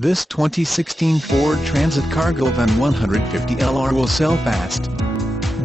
This 2016 Ford Transit Cargo Van 150LR will sell fast.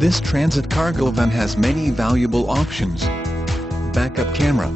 This Transit Cargo Van has many valuable options. Backup camera.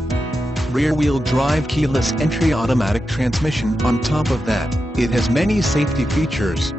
Rear-wheel drive keyless entry automatic transmission On top of that, it has many safety features.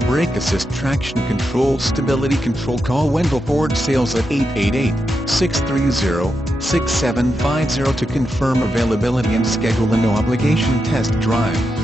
Brake assist traction control stability control Call Wendle Ford sales at 888-630-6750 to confirm availability and schedule a no-obligation test drive.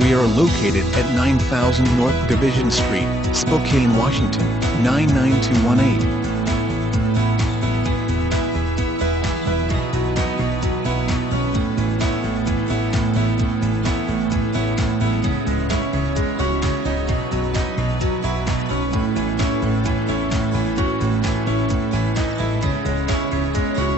We are located at 9000 North Division Street, Spokane, Washington, 99218.